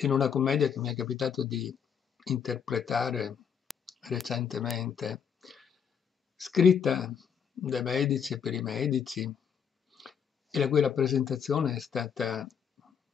in una commedia che mi è capitato di interpretare recentemente, scritta dai medici e per i medici, e la cui rappresentazione è stata,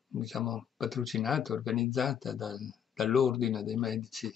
diciamo, patrocinata, organizzata dal, dall'Ordine dei Medici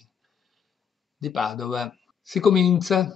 di Padova, si comincia,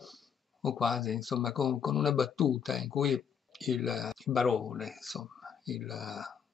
o quasi, insomma, con, con una battuta in cui il, barone, insomma, il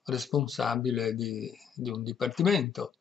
responsabile di, di un dipartimento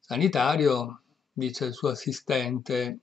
sanitario dice al suo assistente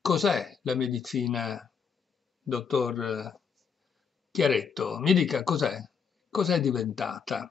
cos'è la medicina, dottor Chiaretto? Mi dica cos'è? Cos'è diventata?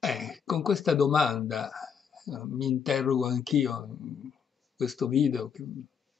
Eh, con questa domanda eh, mi interrogo anch'io in questo video che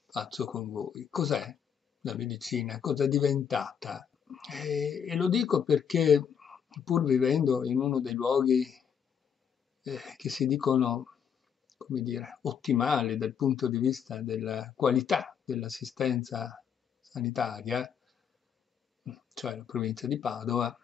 faccio con voi. Cos'è la medicina? Cos'è diventata? E, e lo dico perché pur vivendo in uno dei luoghi eh, che si dicono come dire, ottimali dal punto di vista della qualità dell'assistenza sanitaria, cioè la provincia di Padova,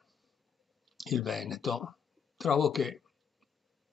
il Veneto, trovo che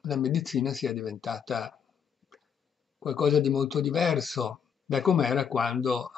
la medicina sia diventata qualcosa di molto diverso da com'era quando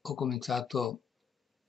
ho cominciato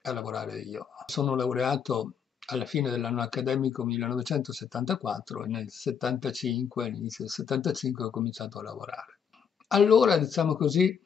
a lavorare io. Sono laureato alla fine dell'anno accademico 1974 e nel 75, all'inizio del 75 ho cominciato a lavorare. Allora, diciamo così,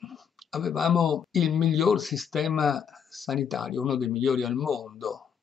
avevamo il miglior sistema sanitario, uno dei migliori al mondo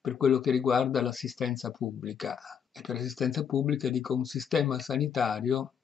per quello che riguarda l'assistenza pubblica. E per l'assistenza pubblica dico un sistema sanitario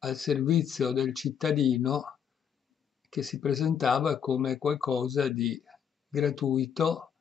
al servizio del cittadino che si presentava come qualcosa di gratuito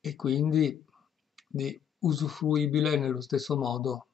e quindi di usufruibile nello stesso modo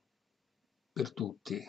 per tutti.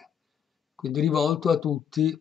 Quindi rivolto a tutti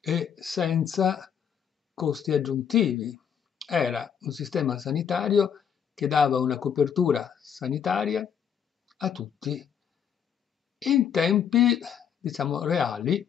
e senza costi aggiuntivi. Era un sistema sanitario che dava una copertura sanitaria a tutti in tempi, diciamo, reali,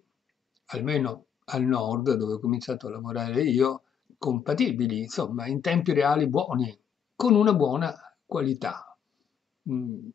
almeno al nord dove ho cominciato a lavorare io, compatibili, insomma, in tempi reali buoni, con una buona qualità. Mm,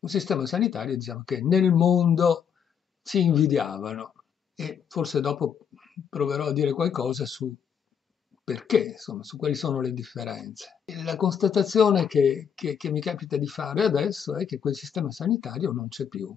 un sistema sanitario diciamo, che nel mondo ci invidiavano e forse dopo proverò a dire qualcosa su perché, insomma, su quali sono le differenze. La constatazione che, che, che mi capita di fare adesso è che quel sistema sanitario non c'è più.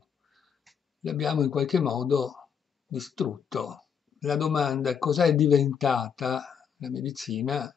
L'abbiamo in qualche modo distrutto. La domanda cos'è diventata la medicina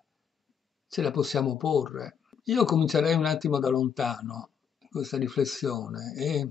ce la possiamo porre io comincerei un attimo da lontano questa riflessione e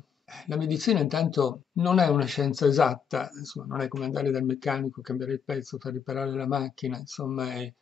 la medicina intanto non è una scienza esatta, insomma, non è come andare dal meccanico, cambiare il pezzo, far riparare la macchina, insomma, è,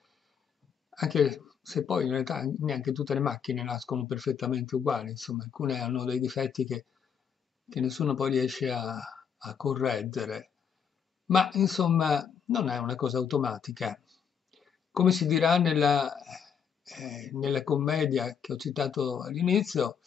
anche se poi in realtà neanche tutte le macchine nascono perfettamente uguali, insomma, alcune hanno dei difetti che, che nessuno poi riesce a, a correggere, ma insomma non è una cosa automatica. Come si dirà nella eh, nella commedia che ho citato all'inizio,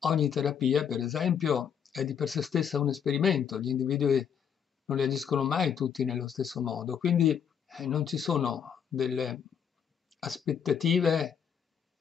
ogni terapia, per esempio, è di per sé stessa un esperimento, gli individui non reagiscono mai tutti nello stesso modo, quindi eh, non ci sono delle aspettative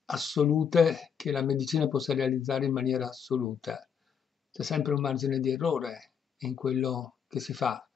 assolute che la medicina possa realizzare in maniera assoluta. C'è sempre un margine di errore in quello che si fa,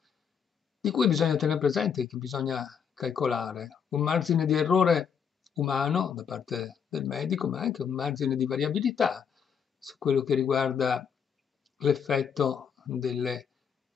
di cui bisogna tenere presente, che bisogna calcolare. Un margine di errore umano da parte del medico, ma anche un margine di variabilità su quello che riguarda l'effetto delle,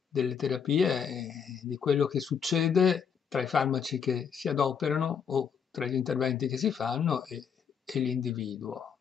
delle terapie e di quello che succede tra i farmaci che si adoperano o tra gli interventi che si fanno e, e l'individuo.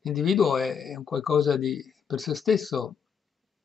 L'individuo è, un qualcosa di per se stesso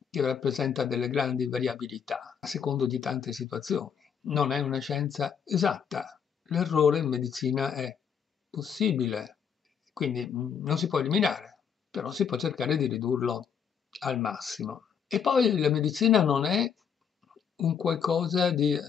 che rappresenta delle grandi variabilità a secondo di tante situazioni. Non è una scienza esatta. L'errore in medicina è possibile, quindi mm, non si può eliminare, però si può cercare di ridurlo al massimo. E poi la medicina non è un qualcosa di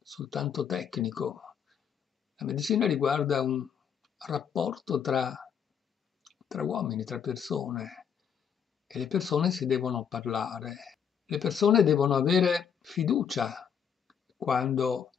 soltanto tecnico, la medicina riguarda un rapporto tra, tra uomini, tra persone, e le persone si devono parlare, le persone devono avere fiducia quando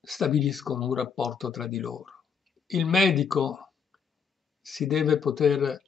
stabiliscono un rapporto tra di loro il medico si deve poter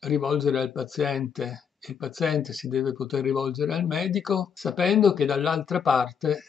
rivolgere al paziente il paziente si deve poter rivolgere al medico sapendo che dall'altra parte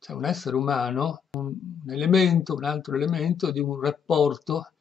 c'è un essere umano, un elemento, un altro elemento di un rapporto,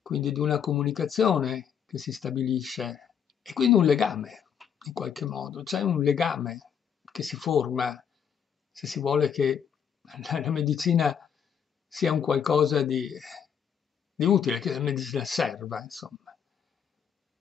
quindi di una comunicazione che si stabilisce. E quindi un legame in qualche modo, c'è un legame che si forma se si vuole che la medicina sia un qualcosa di, di utile, che la medicina serva, insomma.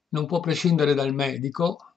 Non può prescindere dal medico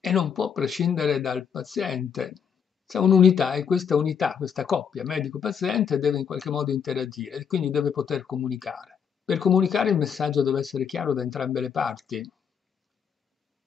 e non può prescindere dal paziente. C'è un'unità e questa unità, questa coppia medico-paziente deve in qualche modo interagire e quindi deve poter comunicare. Per comunicare il messaggio deve essere chiaro da entrambe le parti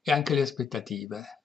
e anche le aspettative.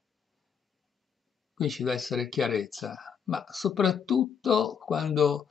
Qui ci deve essere chiarezza, ma soprattutto quando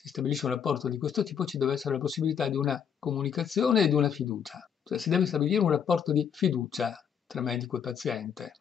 si stabilisce un rapporto di questo tipo ci deve essere la possibilità di una comunicazione e di una fiducia. Cioè si deve stabilire un rapporto di fiducia tra medico e paziente.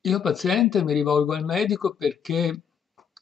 Io paziente mi rivolgo al medico perché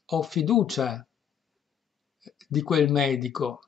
ho fiducia di quel medico.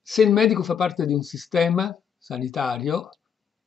Se il medico fa parte di un sistema sanitario,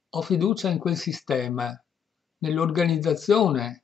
ho fiducia in quel sistema, nell'organizzazione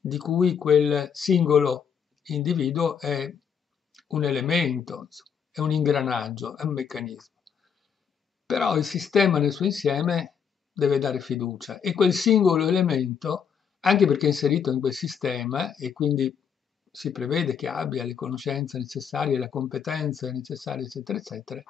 di cui quel singolo individuo è un elemento, è un ingranaggio, è un meccanismo. Però il sistema nel suo insieme deve dare fiducia e quel singolo elemento, anche perché è inserito in quel sistema e quindi si prevede che abbia le conoscenze necessarie, le competenze necessarie, eccetera, eccetera,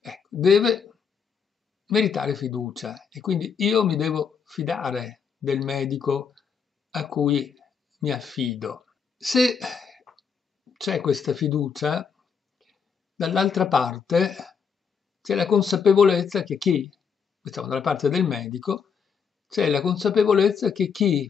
ecco, deve meritare fiducia e quindi io mi devo fidare del medico a cui mi affido. Se c'è questa fiducia, dall'altra parte c'è la consapevolezza che chi, diciamo dalla parte del medico, c'è la consapevolezza che chi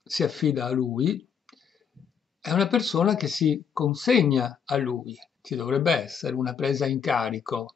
si affida a lui è una persona che si consegna a lui. Ci dovrebbe essere una presa in carico,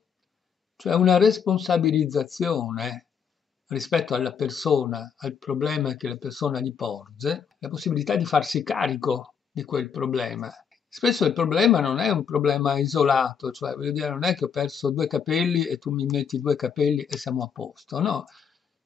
cioè una responsabilizzazione rispetto alla persona, al problema che la persona gli porge, la possibilità di farsi carico di quel problema Spesso il problema non è un problema isolato, cioè voglio dire, non è che ho perso due capelli e tu mi metti due capelli e siamo a posto, no.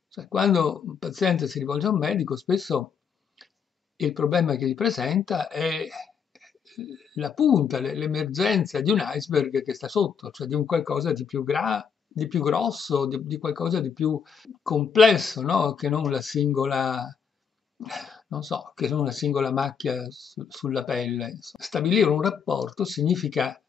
Cioè, quando un paziente si rivolge a un medico, spesso il problema che gli presenta è la punta, l'emergenza di un iceberg che sta sotto, cioè di un qualcosa di più, gra- di più grosso, di, di, qualcosa di più complesso, no? che non la singola non so, che sono una singola macchia su, sulla pelle. Insomma. Stabilire un rapporto significa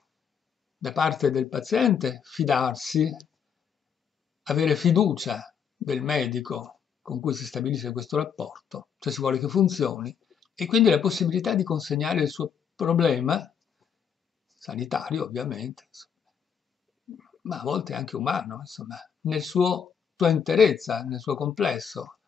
da parte del paziente fidarsi, avere fiducia del medico con cui si stabilisce questo rapporto, cioè si vuole che funzioni, e quindi la possibilità di consegnare il suo problema, sanitario ovviamente, insomma, ma a volte anche umano, insomma, nel suo, sua interezza, nel suo complesso,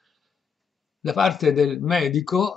da parte del medico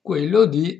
quello di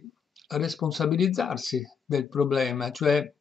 responsabilizzarsi del problema, cioè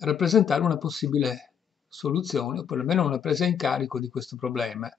rappresentare una possibile soluzione o perlomeno una presa in carico di questo problema.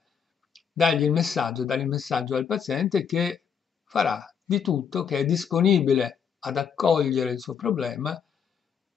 Dargli il messaggio, dare il messaggio al paziente che farà di tutto, che è disponibile ad accogliere il suo problema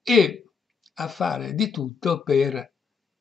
e a fare di tutto per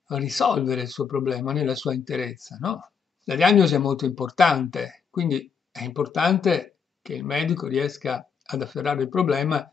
risolvere il suo problema nella sua interezza, no? La diagnosi è molto importante, quindi è importante che il medico riesca ad afferrare il problema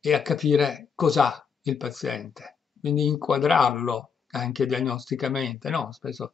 e a capire cos'ha il paziente, quindi inquadrarlo anche diagnosticamente, no? Spesso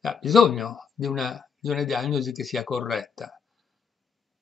ha bisogno di una, di una diagnosi che sia corretta.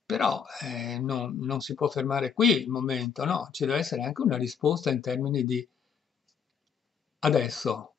Però eh, non, non, si può fermare qui il momento, no? Ci deve essere anche una risposta in termini di adesso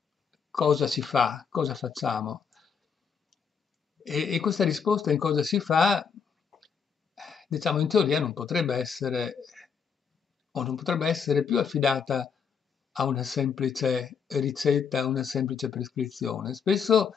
cosa si fa, cosa facciamo. E, e questa risposta in cosa si fa, diciamo in teoria non potrebbe essere o non potrebbe essere più affidata a una semplice ricetta, a una semplice prescrizione. Spesso,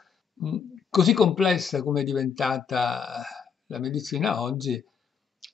così complessa come è diventata la medicina oggi,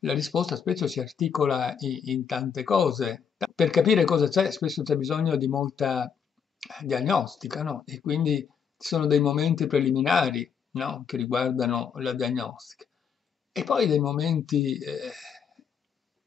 la risposta spesso si articola in, in tante cose. Per capire cosa c'è, spesso c'è bisogno di molta diagnostica, no? E quindi ci sono dei momenti preliminari no? che riguardano la diagnostica e poi dei momenti eh,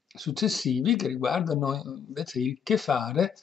successivi che riguardano invece il che fare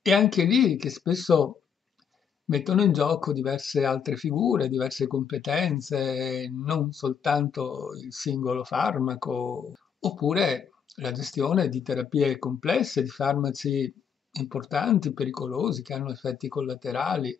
e anche lì che spesso mettono in gioco diverse altre figure, diverse competenze, non soltanto il singolo farmaco, oppure la gestione di terapie complesse, di farmaci importanti, pericolosi, che hanno effetti collaterali.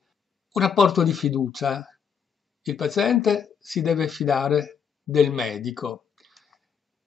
Un rapporto di fiducia. Il paziente si deve fidare del medico.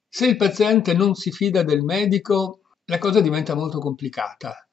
Se il paziente non si fida del medico, la cosa diventa molto complicata,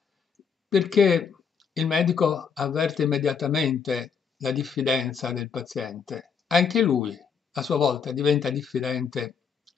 perché il medico avverte immediatamente la diffidenza del paziente. Anche lui, a sua volta, diventa diffidente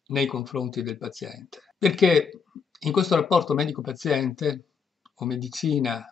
nei confronti del paziente. Perché in questo rapporto medico-paziente o medicina,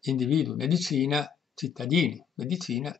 individuo, medicina, cittadini, medicina,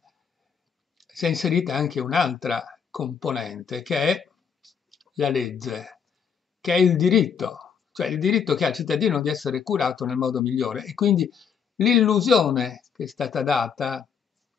si è inserita anche un'altra componente che è la legge, che è il diritto cioè il diritto che ha il cittadino di essere curato nel modo migliore e quindi l'illusione che è stata data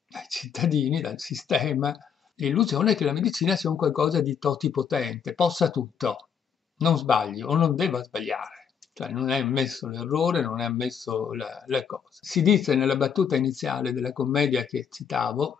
ai cittadini, dal sistema, l'illusione che la medicina sia un qualcosa di totipotente, possa tutto, non sbagli o non debba sbagliare. Cioè non è ammesso l'errore, non è ammesso la, la cosa. Si dice nella battuta iniziale della commedia che citavo,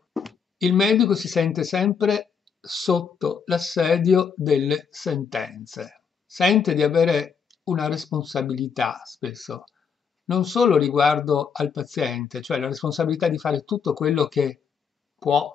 il medico si sente sempre sotto l'assedio delle sentenze, sente di avere una responsabilità spesso, non solo riguardo al paziente, cioè la responsabilità di fare tutto quello che può,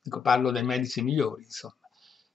dico, parlo dei medici migliori, insomma,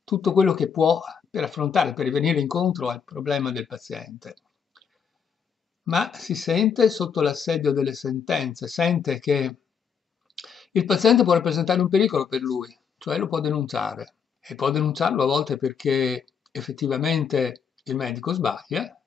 tutto quello che può per affrontare, per venire incontro al problema del paziente. Ma si sente sotto l'assedio delle sentenze, sente che il paziente può rappresentare un pericolo per lui, cioè lo può denunciare. E può denunciarlo a volte perché effettivamente il medico sbaglia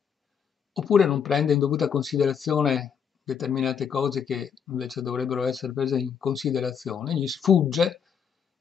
oppure non prende in dovuta considerazione determinate cose che invece dovrebbero essere prese in considerazione, gli sfugge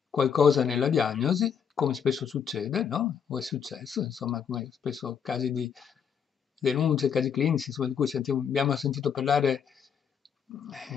qualcosa nella diagnosi, come spesso succede, no? o è successo, insomma, come spesso casi di denunce, casi clinici, insomma, di cui abbiamo sentito parlare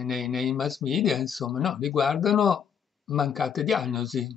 nei, nei mass media, insomma, no, riguardano mancate diagnosi,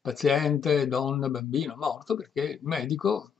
paziente, donna, bambino morto, perché il medico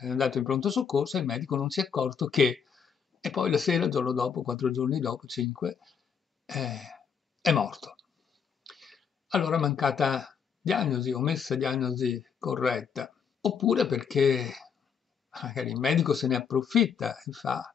è andato in pronto soccorso e il medico non si è accorto che, e poi la sera, il giorno dopo, quattro giorni dopo, cinque, eh, è morto. Allora mancata diagnosi, omessa diagnosi corretta, oppure perché magari il medico se ne approfitta e fa,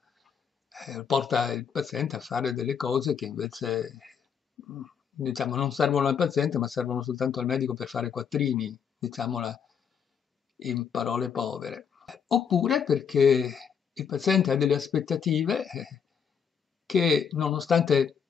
eh, porta il paziente a fare delle cose che invece diciamo, non servono al paziente ma servono soltanto al medico per fare quattrini, diciamola in parole povere, oppure perché il paziente ha delle aspettative eh, che nonostante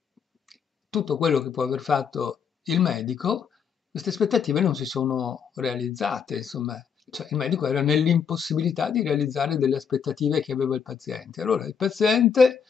tutto quello che può aver fatto il medico, queste aspettative non si sono realizzate, insomma, cioè il medico era nell'impossibilità di realizzare delle aspettative che aveva il paziente. Allora il paziente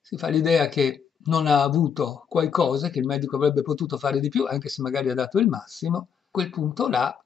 si fa l'idea che non ha avuto qualcosa che il medico avrebbe potuto fare di più, anche se magari ha dato il massimo, a quel punto là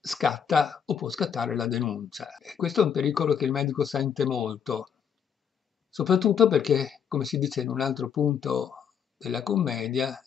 scatta o può scattare la denuncia. E questo è un pericolo che il medico sente molto, soprattutto perché, come si dice in un altro punto della commedia,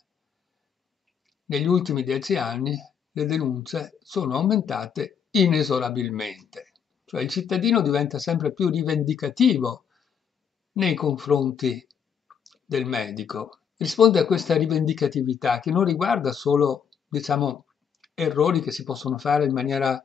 negli ultimi dieci anni le denunce sono aumentate inesorabilmente, cioè il cittadino diventa sempre più rivendicativo nei confronti del medico. Risponde a questa rivendicatività che non riguarda solo, diciamo, errori che si possono fare in maniera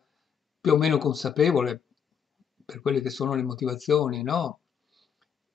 più o meno consapevole per quelle che sono le motivazioni, no?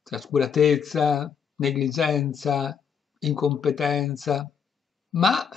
Trascuratezza, negligenza, incompetenza, ma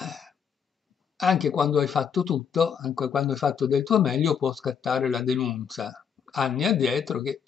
anche quando hai fatto tutto, anche quando hai fatto del tuo meglio, può scattare la denuncia. Anni addietro che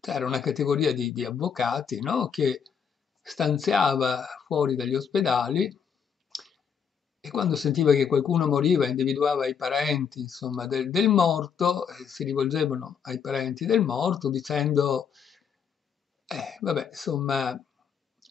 c'era una categoria di, di avvocati no? che stanziava fuori dagli ospedali e quando sentiva che qualcuno moriva, individuava i parenti insomma, del, del morto, eh, si rivolgevano ai parenti del morto dicendo, eh, vabbè, insomma,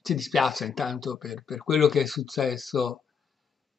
ci dispiace intanto per, per quello che è successo.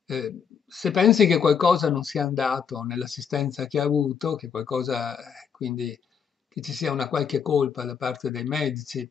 Eh, se pensi che qualcosa non sia andato nell'assistenza che ha avuto, che qualcosa, eh, quindi che ci sia una qualche colpa da parte dei medici,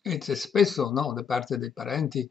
e c'è spesso no, da parte dei parenti,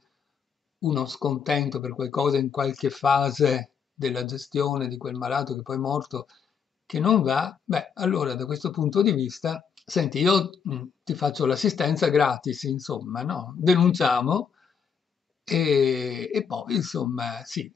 uno scontento per qualcosa in qualche fase della gestione di quel malato che poi è morto che non va, beh, allora da questo punto di vista, senti, io mh, mm, ti faccio l'assistenza gratis, insomma, no? Denunciamo E, e poi, insomma, sì,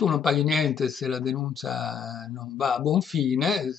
tu non paghi niente se la denuncia non va a buon fine,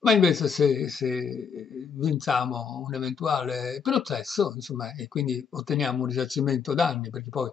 ma invece se, se vinciamo un eventuale processo, insomma, e quindi otteniamo un risarcimento danni, perché poi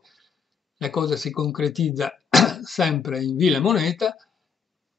la cosa si concretizza sempre in vile moneta,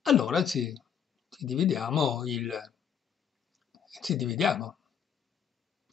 allora ci, ci dividiamo il, ci dividiamo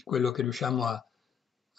quello che riusciamo a,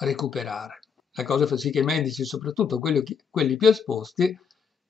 recuperare. La cosa fa sì che i medici, soprattutto quelli, quelli più esposti,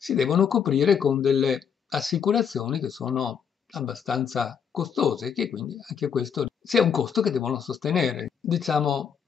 si devono coprire con delle assicurazioni che sono abbastanza costose che quindi anche questo sia un costo che devono sostenere. Diciamo,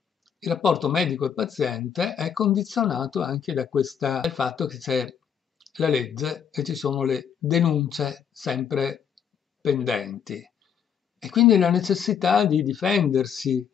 il rapporto medico e paziente è condizionato anche da questa, dal fatto che c'è la legge e ci sono le denunce sempre pendenti e quindi la necessità di difendersi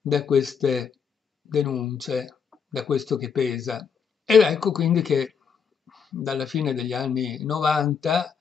da queste denunce, da questo che pesa. Ed ecco quindi che dalla fine degli anni 90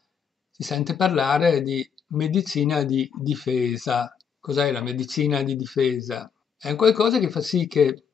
si sente parlare di medicina di difesa. Cos'è la medicina di difesa? È qualcosa che fa sì che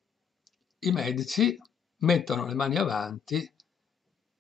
i medici mettono le mani avanti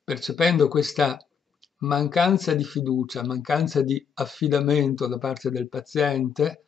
percependo questa mancanza di fiducia, mancanza di affidamento da parte del paziente,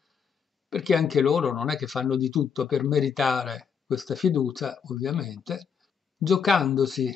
perché anche loro non è che fanno di tutto per meritare questa fiducia, ovviamente, giocandosi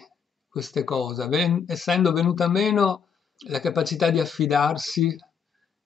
queste cose, ven- essendo venuta meno la capacità di affidarsi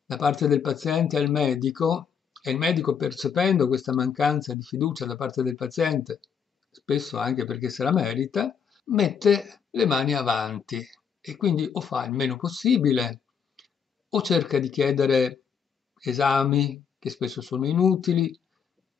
da parte del paziente al medico e il medico percependo questa mancanza di fiducia da parte del paziente, spesso anche perché se la merita, mette le mani avanti. E quindi o fa il meno possibile o cerca di chiedere esami che spesso sono inutili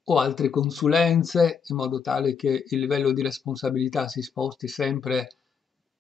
o altre consulenze in modo tale che il livello di responsabilità si sposti sempre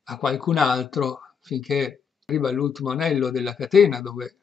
a qualcun altro finché arriva all'ultimo anello della catena dove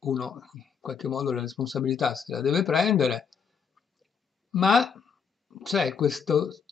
uno in qualche modo la responsabilità se la deve prendere, ma c'è questo,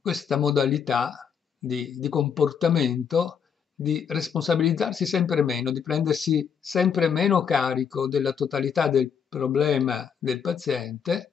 questa modalità di, di comportamento di responsabilizzarsi sempre meno, di prendersi sempre meno carico della totalità del problema del paziente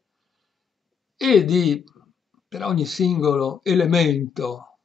e di per ogni singolo elemento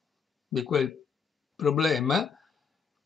di quel problema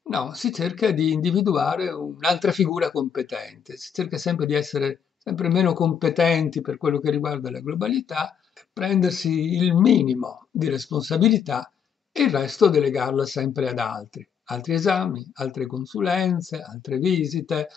no, si cerca di individuare un'altra figura competente, si cerca sempre di essere sempre meno competenti per quello che riguarda la globalità, prendersi il minimo di responsabilità e il resto delegarla sempre ad altri altri esami, altre consulenze, altre visite,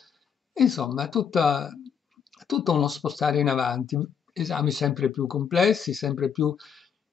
insomma tutta, tutto uno spostare in avanti, esami sempre più complessi, sempre più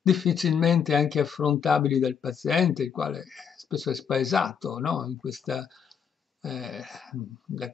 difficilmente anche affrontabili dal paziente, il quale spesso è spaesato no? in questa, eh, da,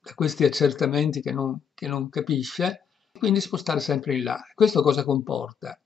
da, questi accertamenti che non, che non capisce, quindi spostare sempre in là. Questo cosa comporta?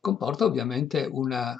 Comporta ovviamente una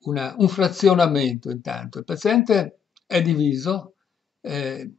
una, un frazionamento intanto. Il paziente è diviso eh,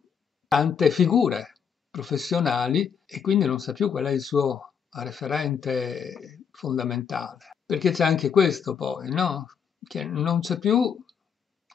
tante figure professionali e quindi non sa più qual è il suo referente fondamentale. Perché c'è anche questo poi, no? Che non c'è più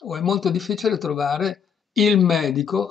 o è molto difficile trovare il medico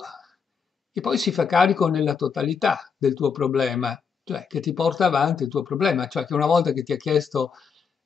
che poi si fa carico nella totalità del tuo problema, cioè che ti porta avanti il tuo problema, cioè che una volta che ti ha chiesto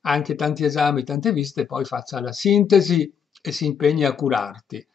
anche tanti esami, tante visite, poi faccia la sintesi e si impegni a curarti.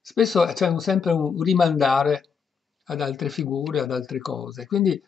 Spesso c'è sempre un rimandare ad altre figure, ad altre cose. Quindi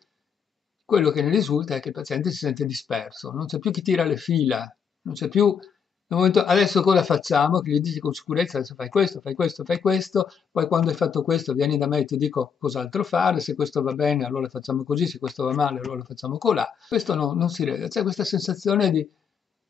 quello che ne risulta è che il paziente si sente disperso, non c'è più chi tira le fila, non c'è più momento adesso cosa facciamo? Che gli dici con sicurezza adesso fai questo, fai questo, fai questo, poi quando hai fatto questo vieni da me e ti dico cos'altro fare, se questo va bene allora facciamo così, se questo va male allora facciamo colà. Questo no, non si rende, c'è questa sensazione di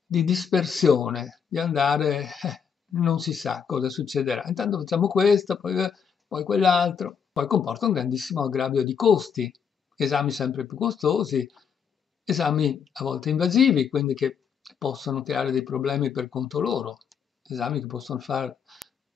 di dispersione, di andare, eh, non si sa cosa succederà. Intanto facciamo questo, poi, eh, poi quell'altro, poi comporta un grandissimo aggravio di costi, esami sempre più costosi, esami a volte invasivi, quindi che possono creare dei problemi per conto loro, esami che possono far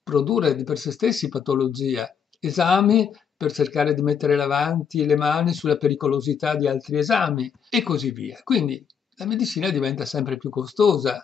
produrre di per sé stessi patologia, esami per cercare di mettere avanti le mani sulla pericolosità di altri esami e così via. Quindi la medicina diventa sempre più costosa.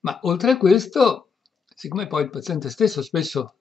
Ma oltre a questo, siccome poi il paziente stesso spesso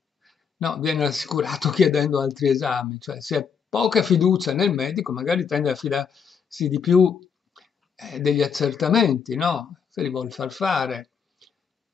no, viene assicurato chiedendo altri esami, cioè se ha poca fiducia nel medico, magari tende a fidarsi di più degli accertamenti, no? Se li vuole far fare.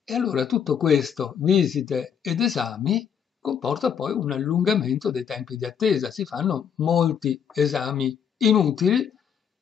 E allora tutto questo, visite ed esami, comporta poi un allungamento dei tempi di attesa. Si fanno molti esami inutili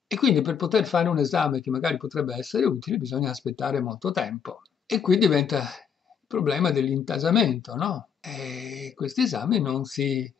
e quindi per poter fare un esame che magari potrebbe essere utile bisogna aspettare molto tempo. E qui diventa il problema dell'intasamento, no? E questi esami non si,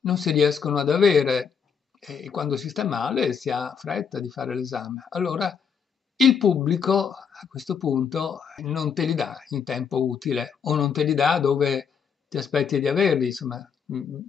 non si riescono ad avere e quando si sta male si ha fretta di fare l'esame. Allora il pubblico a questo punto non te li dà in tempo utile o non te li dà dove ti aspetti di averli, insomma,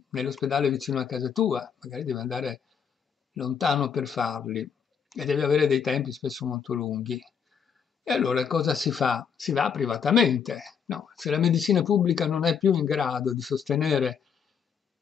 nell'ospedale vicino a casa tua, magari devi andare lontano per farli e devi avere dei tempi spesso molto lunghi. E allora cosa si fa? Si va privatamente. No, se la medicina pubblica non è più in grado di sostenere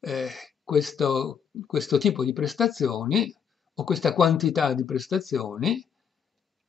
eh, questo, questo tipo di prestazioni o questa quantità di prestazioni,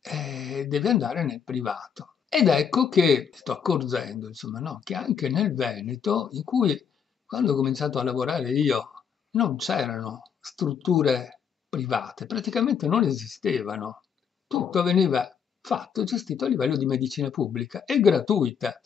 eh, deve andare nel privato. Ed ecco che sto accorgendo, insomma, no, che anche nel Veneto, in cui quando ho cominciato a lavorare io non c'erano strutture private, praticamente non esistevano. Tutto veniva fatto e gestito a livello di medicina pubblica e gratuita.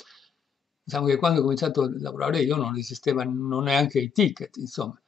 Diciamo che quando ho cominciato a lavorare io non esistevano neanche i ticket, insomma.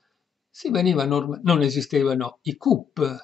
Si veniva norma- non esistevano i CUP,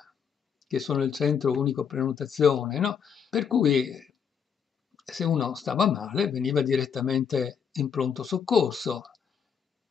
che sono il centro unico prenotazione, no? Per cui se uno stava male veniva direttamente in pronto soccorso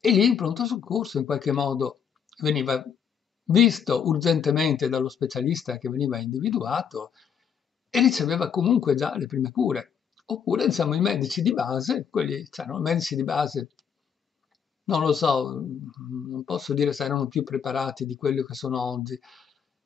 e lì in pronto soccorso in qualche modo veniva visto urgentemente dallo specialista che veniva individuato e riceveva comunque già le prime cure. Oppure diciamo i medici di base, quelli, cioè, i medici di base, non lo so, non posso dire se erano più preparati di quelli che sono oggi,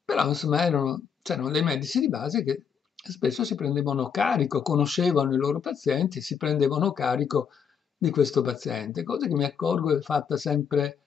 però insomma erano, c'erano dei medici di base che spesso si prendevano carico, conoscevano i loro pazienti, si prendevano carico di questo paziente, cosa che mi accorgo è fatta sempre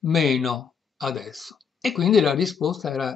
meno adesso. E quindi la risposta era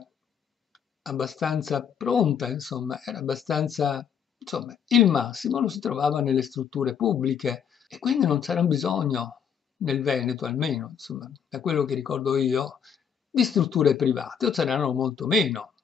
abbastanza pronta, insomma, era abbastanza, insomma, il massimo lo si trovava nelle strutture pubbliche e quindi non c'era bisogno, nel Veneto almeno, insomma, da quello che ricordo io, di strutture private, o ce n'erano molto meno,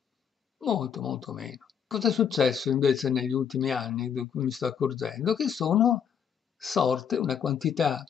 molto molto meno. Cosa è successo invece negli ultimi anni, di cui mi sto accorgendo? Che sono sorte una quantità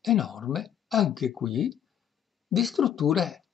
enorme, anche qui, di strutture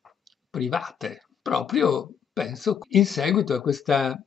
private, proprio penso in seguito a questa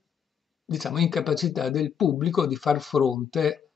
diciamo incapacità del pubblico di far fronte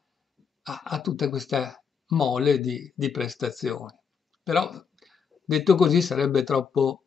a, a tutta questa mole di, di prestazioni. Però detto così sarebbe troppo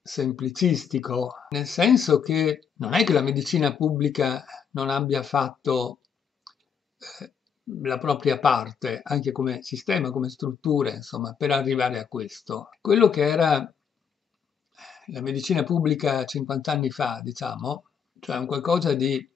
semplicistico, nel senso che non è che la medicina pubblica non abbia fatto eh, la propria parte, anche come sistema, come strutture, insomma, per arrivare a questo. Quello che era la medicina pubblica 50 anni fa, diciamo, cioè un qualcosa di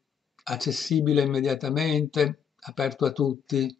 accessibile immediatamente, aperto a tutti,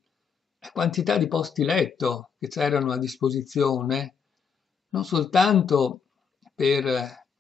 la quantità di posti letto che c'erano a disposizione, non soltanto per,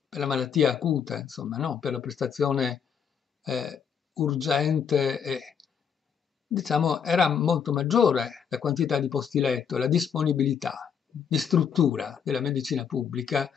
per la malattia acuta, insomma, no? per la prestazione eh, urgente e diciamo era molto maggiore la quantità di posti letto, la disponibilità di struttura della medicina pubblica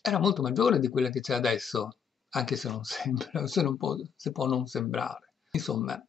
era molto maggiore di quella che c'è adesso, anche se non sembra, se, non può, se può non sembrare. Insomma,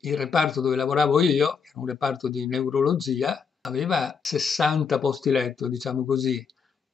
il reparto dove lavoravo io, un reparto di neurologia, aveva 60 posti letto, diciamo così,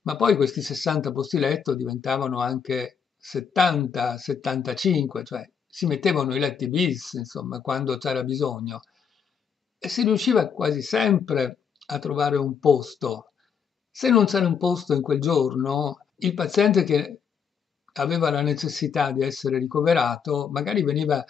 ma poi questi 60 posti letto diventavano anche 70, 75, cioè si mettevano i letti bis, insomma, quando c'era bisogno. E si riusciva quasi sempre a trovare un posto. Se non c'era un posto in quel giorno, il paziente che aveva la necessità di essere ricoverato magari veniva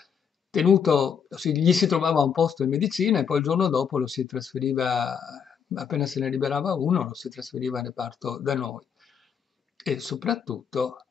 tenuto, gli si trovava un posto in medicina e poi il giorno dopo lo si trasferiva appena se ne liberava uno lo si trasferiva in reparto da noi. E soprattutto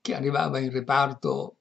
chi arrivava in reparto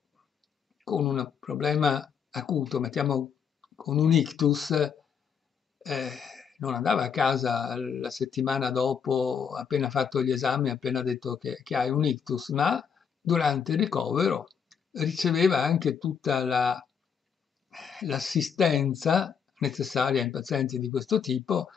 con un problema acuto, mettiamo con un ictus, eh, non andava a casa la settimana dopo, appena fatto gli esami, appena detto che, che hai un ictus, ma durante il ricovero riceveva anche tutta la, l'assistenza necessaria in pazienti di questo tipo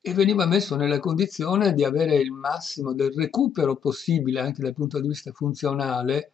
e veniva messo nella condizione di avere il massimo del recupero possibile anche dal punto di vista funzionale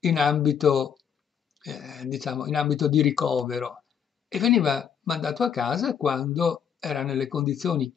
in ambito, eh, diciamo, in ambito di ricovero. E veniva mandato a casa quando era nelle condizioni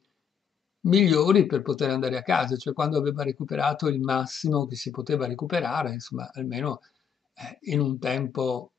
migliori per poter andare a casa, cioè quando aveva recuperato il massimo che si poteva recuperare, insomma, almeno eh, in un tempo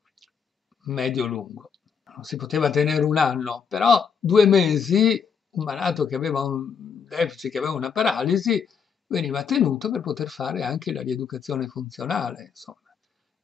medio-lungo. Non si poteva tenere un anno, però due mesi un malato che aveva un deficit, che aveva una paralisi, veniva tenuto per poter fare anche la rieducazione funzionale, insomma,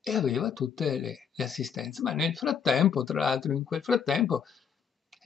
e aveva tutte le, le assistenze. Ma nel frattempo, tra l'altro, in quel frattempo,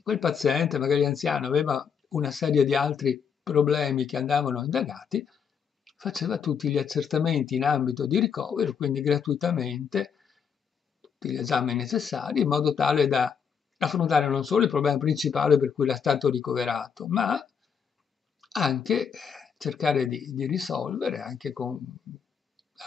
quel paziente, magari anziano, aveva una serie di altri problemi che andavano indagati, faceva tutti gli accertamenti in ambito di ricovero, quindi gratuitamente, tutti gli esami necessari, in modo tale da affrontare non solo il problema principale per cui era stato ricoverato, ma anche cercare di, di risolvere, anche con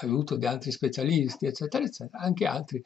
l'aiuto di altri specialisti, eccetera, eccetera, anche altri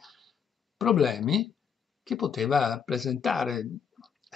problemi che poteva presentare.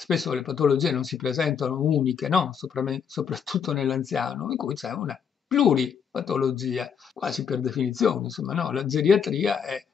Spesso le patologie non si presentano uniche, no? soprattutto nell'anziano, in cui c'è una pluripatologia, quasi per definizione. Insomma, no? La geriatria è,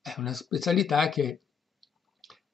è una specialità che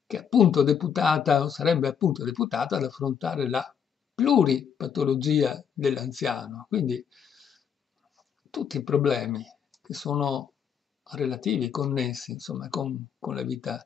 che è appunto deputata o sarebbe appunto deputata ad affrontare la pluripatologia dell'anziano, quindi tutti i problemi che sono relativi, connessi insomma, con, con la vita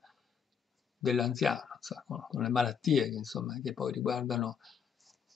dell'anziano, con, con, le malattie che, insomma, che poi riguardano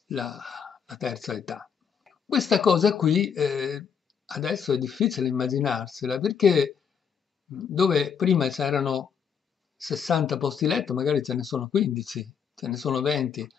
la, la, terza età. Questa cosa qui eh, adesso è difficile immaginarsela perché dove prima c'erano 60 posti letto, magari ce ne sono 15, ce ne sono 20.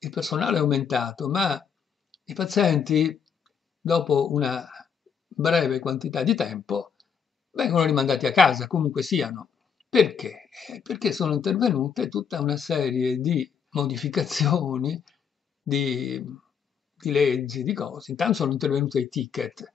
Il personale è aumentato, ma i pazienti, dopo una breve quantità di tempo, vengono rimandati a casa, comunque siano. Perché? Eh, perché sono intervenute tutta una serie di modificazioni, di, di leggi, di cose. Intanto sono intervenuti i ticket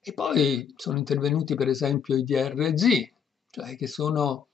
e poi sono intervenuti per esempio i DRG, cioè che sono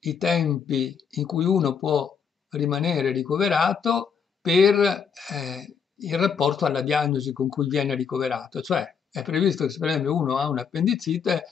i tempi in cui uno può rimanere ricoverato per eh, il rapporto alla diagnosi con cui viene ricoverato, cioè è previsto che se per esempio uno ha un'appendicite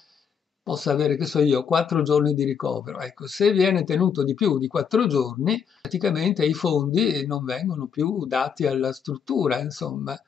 possa avere, che so io, quattro giorni di ricovero. Ecco, se viene tenuto di più di quattro giorni, praticamente i fondi non vengono più dati alla struttura, insomma,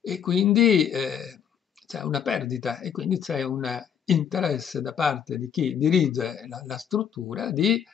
e quindi eh, c'è una perdita e quindi c'è una interesse da parte di chi dirige la, la struttura di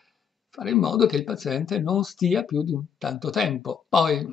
fare in modo che il paziente non stia più di un tanto tempo. Poi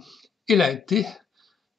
i letti,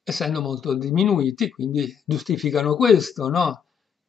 essendo molto diminuiti, quindi giustificano questo, no?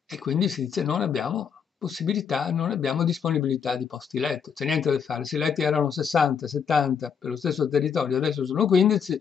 E quindi si dice non abbiamo possibilità, non abbiamo disponibilità di posti letto. C'è niente da fare. Se i letti erano 60, 70 per lo stesso territorio, adesso sono 15,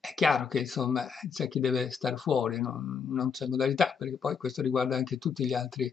è chiaro che insomma c'è chi deve stare fuori, non, non c'è modalità, perché poi questo riguarda anche tutti gli altri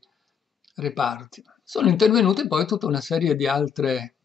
reparti. Sono intervenute poi tutta una serie di altre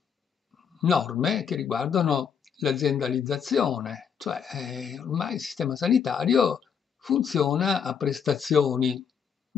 norme che riguardano l'aziendalizzazione, cioè eh, ormai il sistema sanitario funziona a prestazioni,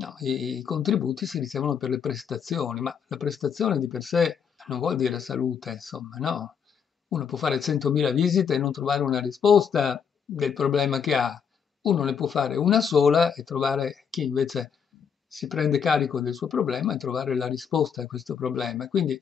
no, i, i contributi si ricevono per le prestazioni, ma la prestazione di per sé non vuol dire salute, insomma, no. Uno può fare 100.000 visite e non trovare una risposta del problema che ha. Uno ne può fare una sola e trovare chi invece si prende carico del suo problema e trovare la risposta a questo problema. Quindi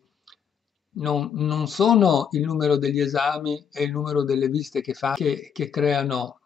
non, non sono il numero degli esami e il numero delle visite che fa che, che creano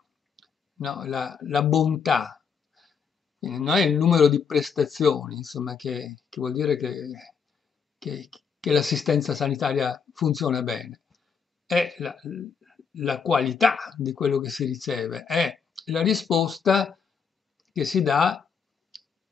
no, la, la, bontà, non è il numero di prestazioni, insomma, che, che vuol dire che, che, che l'assistenza sanitaria funziona bene. È la, la qualità di quello che si riceve, è la risposta che si dà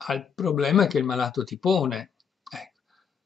al problema che il malato ti pone. Ecco.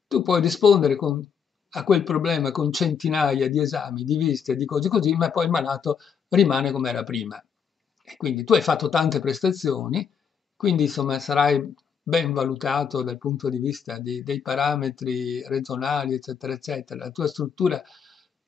Tu puoi rispondere con, a quel problema con centinaia di esami, di viste, di cose così, ma poi il malato rimane come era prima. E quindi tu hai fatto tante prestazioni, quindi insomma sarai ben valutato dal punto di vista di, dei parametri regionali, eccetera, eccetera. La tua struttura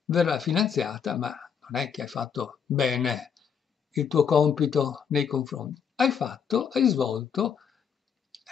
verrà finanziata, ma non è che hai fatto bene il tuo compito nei confronti, hai fatto, hai svolto,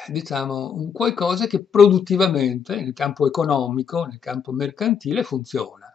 eh, diciamo, un qualcosa che produttivamente nel campo economico, nel campo mercantile funziona,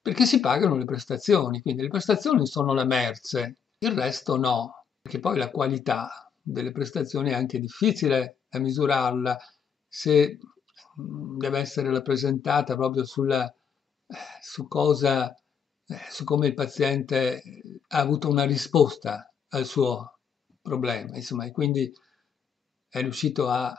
perché si pagano le prestazioni, quindi le prestazioni sono la merce, il resto no, perché poi la qualità delle prestazioni è anche difficile da misurarla se mm, deve essere rappresentata proprio sulla su cosa, eh, su come il paziente ha avuto una risposta al suo problema, insomma, e quindi è riuscito a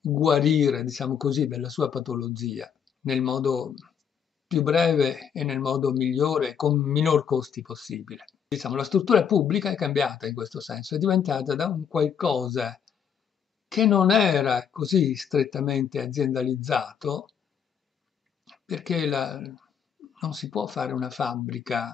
guarire, diciamo così, della sua patologia nel modo più breve e nel modo migliore, con minor costi possibile. Diciamo, la struttura pubblica è cambiata in questo senso, è diventata da un qualcosa che non era così strettamente aziendalizzato, perché la, non si può fare una fabbrica,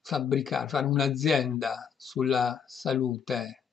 fabbricare, fare un'azienda sulla salute.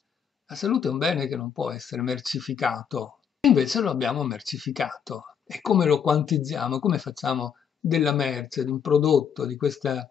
La salute è un bene che non può essere mercificato, invece lo abbiamo mercificato. E come lo quantizziamo? Come facciamo della merce, di un prodotto, di, questa,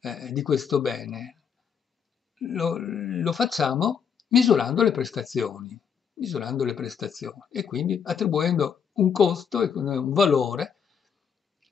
eh, di questo bene? Lo, lo facciamo misurando le prestazioni, misurando le prestazioni e quindi attribuendo un costo e un valore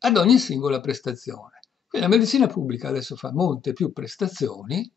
ad ogni singola prestazione. Quindi la medicina pubblica adesso fa molte più prestazioni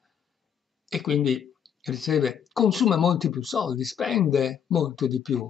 e quindi riceve, consuma molti più soldi, spende molto di più,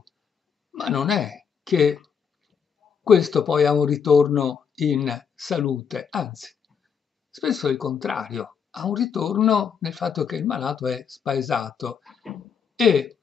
ma non è che questo poi ha un ritorno in salute, anzi, spesso il contrario, ha un ritorno nel fatto che il malato è spaesato e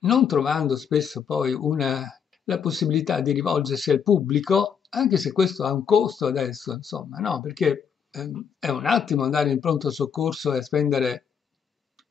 non trovando spesso poi una, la possibilità di rivolgersi al pubblico, anche se questo ha un costo adesso, insomma, no? Perché ehm, è un attimo andare in pronto soccorso e spendere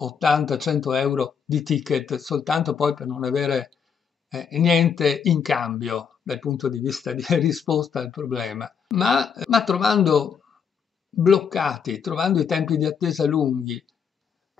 80-100 euro di ticket soltanto poi per non avere eh, niente in cambio dal punto di vista di risposta al problema. Ma, ma trovando bloccati, trovando i tempi di attesa lunghi,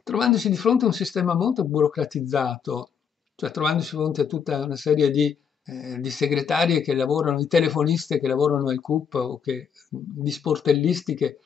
trovandosi di fronte a un sistema molto burocratizzato, cioè trovandosi di fronte a tutta una serie di eh, di segretarie che lavorano, di telefoniste che lavorano al CUP o che, di sportellisti che,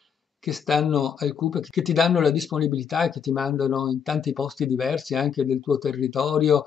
stanno al CUP, che, che ti danno la disponibilità e che ti mandano in tanti posti diversi anche del tuo territorio,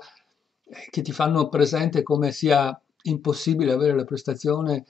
eh, che ti fanno presente come sia impossibile avere la prestazione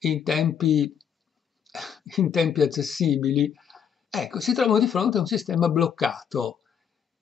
in tempi, in tempi accessibili. Ecco, si trovano di fronte a un sistema bloccato.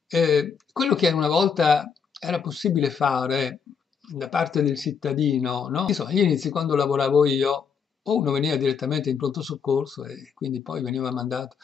Eh, quello che una volta era possibile fare da parte del cittadino, no? Insomma, agli inizi quando lavoravo io, o uno veniva direttamente in pronto soccorso e quindi poi veniva mandato,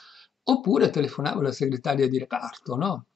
oppure telefonava alla segretaria di reparto, no?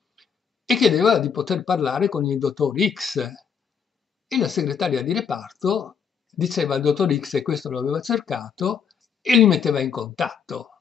E chiedeva di poter parlare con il dottor X. E la segretaria di reparto diceva al dottor X e questo lo aveva cercato e li metteva in contatto.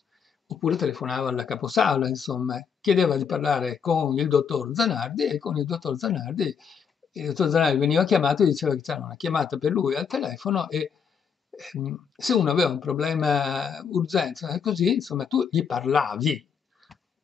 Oppure telefonava alla caposala, insomma, chiedeva di parlare con il dottor Zanardi e con il dottor Zanardi il dottor Zanardi veniva chiamato e diceva che c'era una chiamata per lui al telefono e ehm, se uno aveva un problema urgenza e così, insomma, tu gli parlavi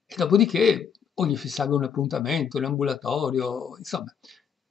e dopodiché o gli fissavi un appuntamento, l'ambulatorio, insomma,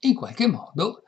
in qualche modo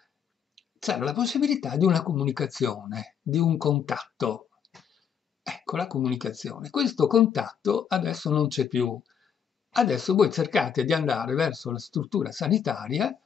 c'era la possibilità di una comunicazione, di un contatto. Ecco la comunicazione. Questo contatto adesso non c'è più. Adesso voi cercate di andare verso la struttura sanitaria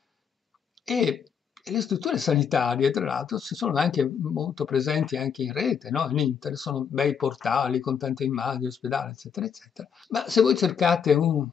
e le strutture sanitarie, tra l'altro, sono anche molto presenti anche in rete, no? in internet, sono bei portali con tante immagini, ospedali, eccetera, eccetera. Ma se voi cercate un,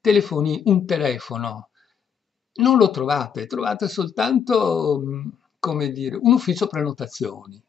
telefoni, un telefono, non lo trovate, trovate soltanto, come dire, un ufficio prenotazioni.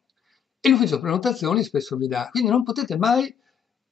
E l'ufficio prenotazioni spesso vi dà, quindi non potete mai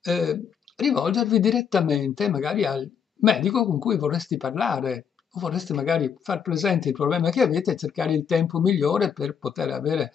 eh, rivolgervi direttamente magari al medico con cui vorresti parlare o vorreste magari far presente il problema che avete e cercare il tempo migliore per poter avere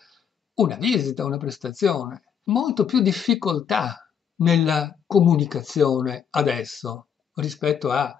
una visita, una prestazione. Molto più difficoltà nella comunicazione adesso rispetto a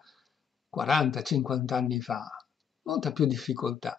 40-50 anni fa. Molta più difficoltà.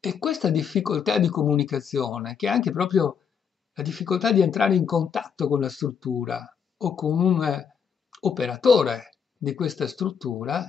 E questa difficoltà di comunicazione, che anche proprio la difficoltà di entrare in contatto con la struttura o con un operatore di questa struttura,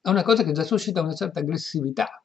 è una cosa che già suscita una certa aggressività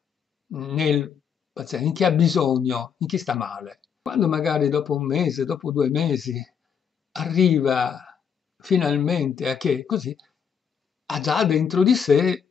nel paziente, in chi ha bisogno, in chi sta male. Quando magari dopo un mese, dopo due mesi, arriva finalmente a che così ha già dentro di sé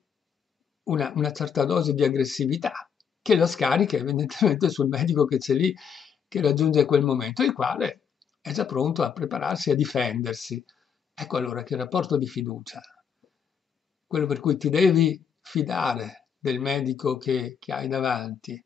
una, una certa dose di aggressività che la scarica evidentemente sul medico che c'è lì, che raggiunge quel momento, il quale è già pronto a prepararsi a difendersi. Ecco allora che il rapporto di fiducia quello per cui ti devi fidare del medico che, che hai davanti,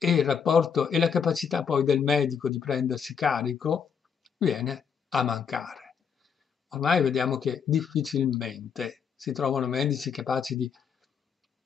e il rapporto e la capacità poi del medico di prendersi carico viene a mancare. Ormai vediamo che difficilmente si trovano medici capaci di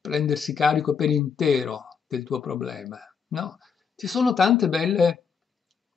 prendersi carico per intero del tuo problema. No, ci sono tante belle,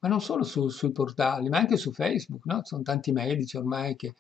ma non solo su, sui portali, ma anche su Facebook, no? Ci sono tanti medici ormai che,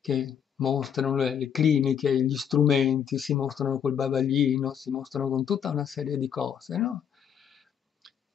che mostrano le, le, cliniche, gli strumenti, si mostrano col bavaglino, si mostrano con tutta una serie di cose, no?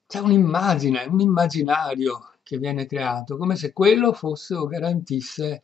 C'è un'immagine, un immaginario che viene creato, come se quello fosse o garantisse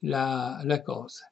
la, la cosa.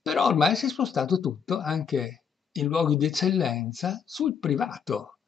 Però ormai si è spostato tutto, anche in luoghi di eccellenza, sul privato.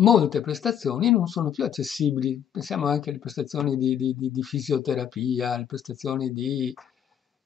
Molte prestazioni non sono più accessibili, pensiamo anche alle prestazioni di, di, di, di fisioterapia, alle prestazioni di,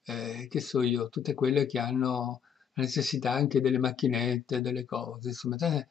eh, che so io, tutte quelle che hanno necessità anche delle macchinette, delle cose, insomma, cioè,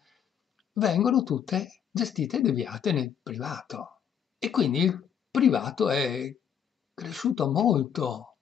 vengono tutte gestite e deviate nel privato. E quindi il privato è cresciuto molto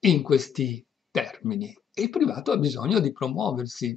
in questi termini e il privato ha bisogno di promuoversi.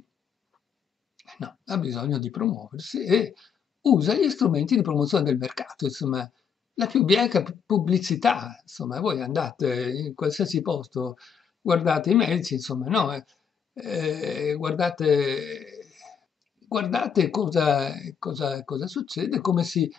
No, ha bisogno di promuoversi e usa gli strumenti di promozione del mercato, insomma, la più bieca pubblicità, insomma, voi andate in qualsiasi posto, guardate i medici, insomma, no, eh, eh guardate guardate cosa, cosa, cosa succede, come si,